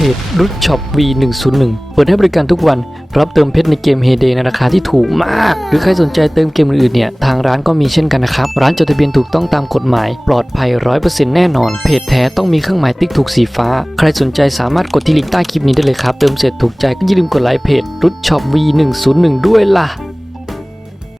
เพจรุดช็อป V101 เปิดให้บริการทุกวันรับเติมเพชรในเกม Heyday ในราคาที่ถูกมาก หรือใครสนใจเติมเกมอื่นๆเนี่ย ทางร้านก็มีเช่นกันนะครับ ร้านจดทะเบียนถูกต้องตามกฎหมาย ปลอดภัย 100%แน่นอน เพจแท้ต้องมีเครื่องหมายติ๊กถูกสีฟ้า ใครสนใจสามารถกดที่ลิงก์ใต้คลิปนี้ได้เลยครับ เติมเสร็จถูกใจก็อย่าลืมกดไลค์เพจรุดช็อป V101 ด้วยล่ะ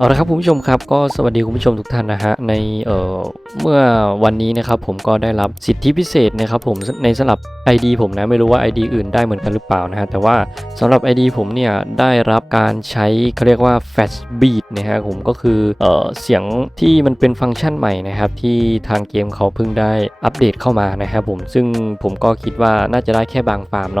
เอาละครับคุณผู้ชมครับก็สวัสดีคุณผู้ชมทุกท่านนะฮะในเอ่อเมื่อวันนี้นะครับผมก็ได้รับสิทธิพิเศษนะครับผมในสำหรับ ID ผมนะไม่รู้ว่า ID อื่นได้เหมือนกันหรือเปล่านะฮะแต่ว่าสำหรับ ID ผมเนี่ยได้รับการใช้เขาเรียกว่า Flash Beat นะฮะผมก็คือเอ่อเสียงที่มันเป็นฟังก์ชันใหม่นะครับที่ทางเกมเขาเพิ่งได้อัปเดตเข้ามานะครับผมซึ่งผมก็คิดว่าน่าจะได้แค่บางฟาร์มเน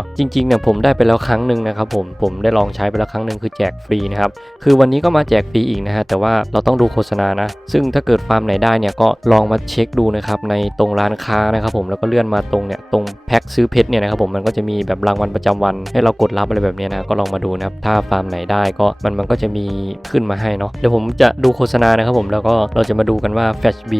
าะจริงๆเนี่ยผมได้ไปแล้วครั้งหนึ่งนะครับผมผมได้ลองใช้ไปแล้วครั้งหนึ่งคือแจกฟรีนะครับคือวันนี้ก็มาแจกฟรีอีกนะฮะแต่ว่าเราต้องดูโฆษณานะ ซึ่งถ้าเกิดฟาร์มไหนได้เนี่ยก็ลองมาเช็คดูนะครับในตรงร้านค้านะครับผมแล้วก็เลื่อนมาตรงเนี่ยตรงแพ็คซื้อเพชรเนี่ยนะครับผมมันก็จะมีแบบรางวัลประจำวัน ให้เรากดรับอะไรแบบนี้นะก็ลองมาดูนะครับถ้าฟาร์มไหนได้ก็มันมันก็จะมีขึ้นมาให้เนาะเดี๋ยวผมจะดูโฆษณานะครับผมแล้วก็เราจะมาดูกันว่าแฟชบี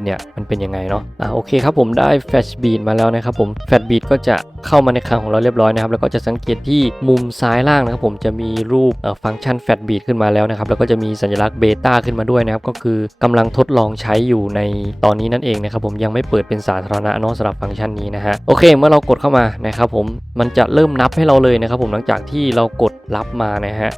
ดเนี่ยมันเป็นยังไงเนาะอะโอเคครับผมได้แฟชบีดมาแล้วนะครับผมแฟชบีดก็จะเข้ามาในคลังของเราเรียบร้อยนะครับแล้วก็จะสังเกตที่มุมซ้ายล่างนะครับผมจะมีรูปฟังก์ชันแฟชบีดขึ้นมาแล้วนะครับแล้วก็จะมีสัญลักษณ์เบต้าขึ้นมาด้วยนะครับ ก็คือกำลังทดลองใช้อยู่ในตอนนี้นั่นเองนะครับผมยังไม่เปิดเป็นสาธารณะเนาะสำหรับฟังก์ชันนี้นะฮะโอเค เมื่อเรากดเข้ามานะครับผมมันจะเริ่มนับให้เราเลยนะครับผมหลังจากที่เรากดรับมานะฮะ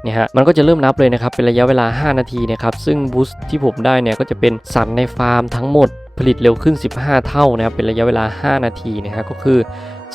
เนี่ยฮะมันก็จะเริ่มนับเลยนะครับเป็นระยะเวลา 5 นาทีนะครับซึ่งบูสต์ที่ผมได้เนี่ยก็จะเป็นสัตว์ในฟาร์มทั้งหมดผลิตเร็วขึ้น 15 เท่านะครับ เป็นระยะเวลา 5 นาทีนะฮะ ก็คือ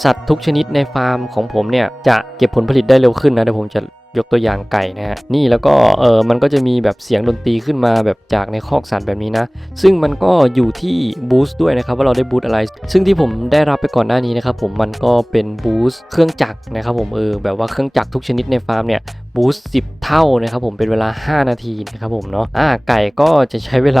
สัตว์ทุกชนิดในฟาร์มของผมเนี่ย จะเก็บผลผลิตได้เร็วขึ้นนะ เดี๋ยวผมจะ ยกตัวอย่างไก่นะฮะนี่แล้วก็เออมันก็จะมีแบบเสียงดนตรีขึ้นมาแบบจากในคอกสัตว์แบบนี้นะ ซึ่งมันก็อยู่ที่บูสต์ด้วยนะครับว่าเราได้บูสต์อะไร ซึ่งที่ผมได้รับไปก่อนหน้านี้นะครับผมมันก็เป็นบูสต์เครื่องจักรนะครับผมเออแบบว่าเครื่องจักรทุกชนิดในฟาร์มเนี่ยบูสต์10 เท่านะครับผมเป็นเวลา 5 นาทีนะครับผมเนาะอ่าไก่ก็จะใช้เวล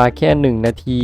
าแค่ 1 นาที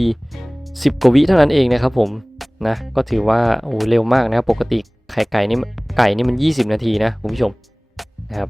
10กว่าวิเท่านั้นเองนะครับผมนะก็ถือว่าโอ้เร็วมากนะครับปกติไข่ไก่นี่ไก่นี่มัน 20 นาทีนะคุณผู้ชมนะครับ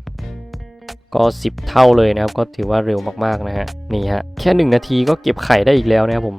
ก็ 10 เท่าเลยนะครับ ก็ถือว่าเร็วมากๆนะฮะนี่ฮะแค่ 1 นาทีก็เก็บไข่ได้อีกแล้วนะครับผม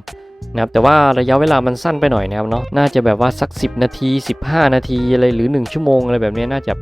นะครับแต่ว่าระยะเวลามันสั้นไปหน่อยนะครับเนาะน่าจะแบบว่าสัก 10 นาที 15 นาทีอะไรหรือ 1 ชั่วโมงอะไรแบบนี้น่าจะ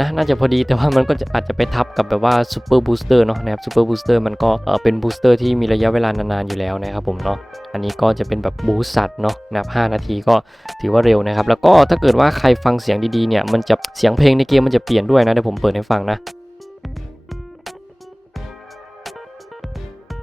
นะน่าจะพอดีแต่ว่ามันก็จะอาจจะไปทับกับแบบว่าซูเปอร์บูสเตอร์เนาะนะครับซูเปอร์บูสเตอร์มันก็เออเป็นบูสเตอร์ที่มีระยะเวลานานๆอยู่แล้วนะครับผมเนาะอันนี้ก็จะเป็นแบบบูสัตเนาะนะครับ5นาทีก็ถือว่าเร็วนะครับ แล้วก็ถ้าเกิดว่าใครฟังเสียงดีๆเนี่ยมันจะเสียงเพลงในเกมมันจะเปลี่ยนด้วยนะเดี๋ยวผมเปิดให้ฟังนะ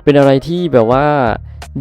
เป็นอะไรที่แบบว่า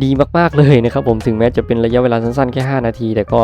ดีมากๆเลยนะครับผมถึงแม้จะเป็นระยะเวลาสั้นๆแค่ 5 นาที แต่ก็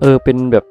เออเป็นแบบ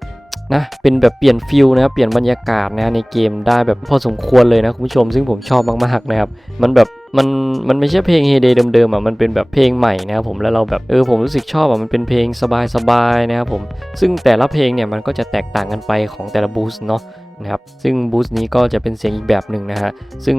นะเป็นแบบเปลี่ยนฟิลนะครับเปลี่ยนบรรยากาศนะในเกมได้แบบพอสมควรเลยนะคุณผู้ชม ซึ่งผมชอบมากๆนะครับมันแบบมันมันไม่ใช่เพลงเฮเดย์เดิมๆอะมันเป็นแบบเพลงใหม่นะครับผมแล้วเราแบบเออผมรู้สึกชอบอะมันเป็นเพลงสบายๆนะครับผมซึ่งแต่ละเพลงเนี่ยมันก็จะแตกต่างกันไปของแต่ละบูส์เนาะ นะครับ ซึ่งบูสต์นี้ก็จะเป็นเสียงอีกแบบหนึ่งนะฮะ ซึ่ง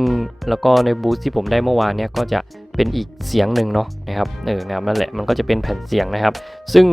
แล้วก็ในบูสต์ที่ผมได้เมื่อวานเนี่ยก็จะเป็นอีกเสียงหนึ่งเนาะนะครับ เออนะครับนั่นแหละ มันก็จะเป็นแผ่นเสียงนะครับ ซึ่ง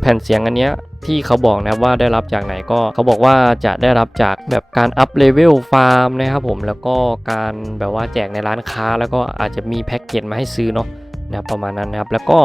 แผ่นเสียงอันเนี้ยที่เขาบอกนะครับว่าได้รับจากไหนก็เขาบอกว่าจะได้รับจากแบบการอัพเลเวลฟาร์มนะครับผม แล้วก็การแบบว่าแจกในร้านค้า แล้วก็อาจจะมีแพ็กเกจมาให้ซื้อเนาะนะครับประมาณนั้นนะครับ แล้วก็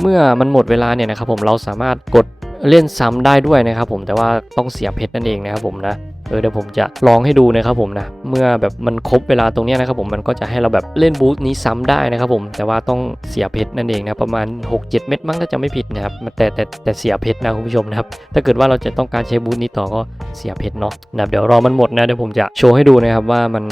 เมื่อมันหมดเวลาเนี่ยนะครับผมเราสามารถกดเล่นซ้ำได้ด้วยนะครับผมแต่ว่าต้องเสียเพชรนั่นเองนะครับผมนะ เออเดี๋ยวผมจะลองให้ดูนะครับผมนะเมื่อแบบมันครบเวลาตรงนี้นะครับผมมันก็จะให้เราแบบเล่นบูธนี้ซ้ำได้นะครับผมแต่ว่าต้องเสียเพชรนั่นเองนะประมาณ 6-7 เม็ดมั้งถ้าจะไม่ผิดนะครับแต่แต่แต่เสียเพชรนะคุณผู้ชมนะครับถ้าเกิดว่าเราจะต้องการใช้บูธนี้ต่อก็เสียเพชรเนาะนะเดี๋ยวรอมันหมดนะเดี๋ยวผมจะโชว์ให้ดูนะครับว่ามัน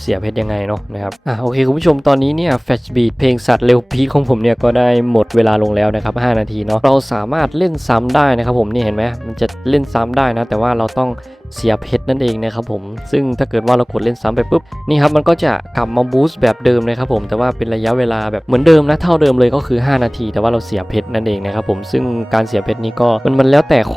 เสียเพชรยังไงเนาะนะครับอะโอเคคุณผู้ชมตอนนี้เนี่ยแฟชบีดเพลงสัตว์เร็วพีของผมเนี่ยก็ได้หมดเวลาลงแล้วนะครับ5นาทีเนาะเราสามารถเล่นซ้ำได้นะครับผมนี่เห็นไหมมันจะเล่นซ้ำได้นะแต่ว่าเราต้องเสียเพชรนั่นเองนะครับผมซึ่งถ้าเกิดว่าเรากดเล่นซ้ำไปปุ๊บนี่ครับมันก็จะกลับมาบูสต์แบบเดิมนะครับผมแต่ว่าเป็นระยะเวลาแบบเหมือนเดิมนะเท่าเดิมเลยก็คือ 5 นาที แต่ว่าเราเสียเพชรนั่นเองนะครับผมซึ่งการเสียเพชรนี้ก็มันมันแล้วแต่ค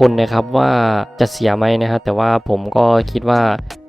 นนะครับว่าจะเสียไหมนะฮะแต่ว่าผมก็คิดว่า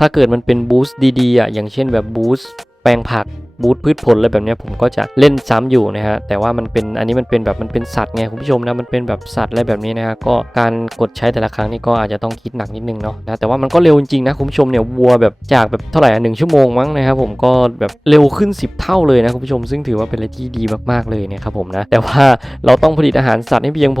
ถ้าเกิดมันเป็นบูสต์ดีๆอะอย่างเช่นแบบบูสต์แปลงผัก บูทพืชผลอะไรแบบเนี้ยผมก็จะเล่นซ้ำอยู่นะฮะแต่ว่ามันเป็นอันนี้มันเป็นแบบมันเป็นสัตว์ไงคุณผู้ชมนะมันเป็นแบบสัตว์อะไรแบบนี้นะฮะก็การกดใช้แต่ละครั้งนี่ก็อาจจะต้องคิดหนักนิดนึงเนาะนะแต่ว่ามันก็เร็วจริงๆนะคุณผู้ชมเนี่ยวัวแบบจากแบบเท่าไหร่อะหนึ่งชั่วโมงมั้งนะครับผมก็แบบเร็วขึ้น 10 เท่าเลยนะคุณผู้ชม ซึ่งถือว่าเป็นอะไรที่ดีมากๆเลยนะครับผมนะแต่ว่าเราต้องผลิตอาหารสัตว์ให้เพียงพ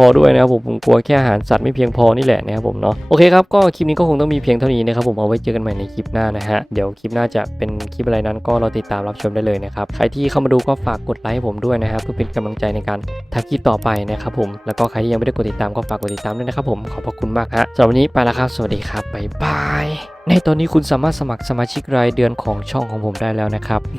อด้วยนะครับผมผมกลัวแค่อาหารสัตว์ไม่เพียงพอนี่แหละนะครับผมเนาะโอเคครับก็คลิปนี้ก็คงต้องมีเพียงเท่านี้นะครับผมเอาไว้เจอกันใหม่ในคลิปหน้านะฮะเดี๋ยวคลิปหน้าจะเป็นคลิปอะไรนั้นก็รอติดตามรับชมได้เลยนะครับใครที่เข้ามาดูก็ฝากกดไลค์ให้ผมด้วยนะครับเพื่อเป็นกำลังใจในการทำคลิปต่อไปนะครับผมแล้วก็ใครที่ยังไม่ได้กดติดตามก็ฝากกดติดตามด้วยนะครับผมขอบพระคุณมากฮะสำหรับวันนี้ไปแล้วครับสวัสดีครับบ๊ายบายในตอนนี้คุณสามารถสมัครสมาชิกรายเดือนของช่องของผมได้แล้วนะครับเ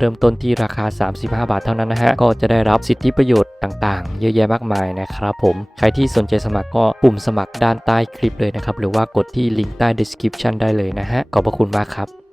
ริ่มต้นที่ราคา 35 บาทเท่านั้นนะฮะก็จะได้รับสิทธิประโยชน์ต่างๆ เยอะแยะมากมายนะครับผมใครที่สนใจสมัครก็ปุ่มสมัครด้านใต้คลิปเลยนะครับหรือว่ากดที่ลิงก์ใต้ description ได้เลยนะฮะขอบพระคุณมากครับ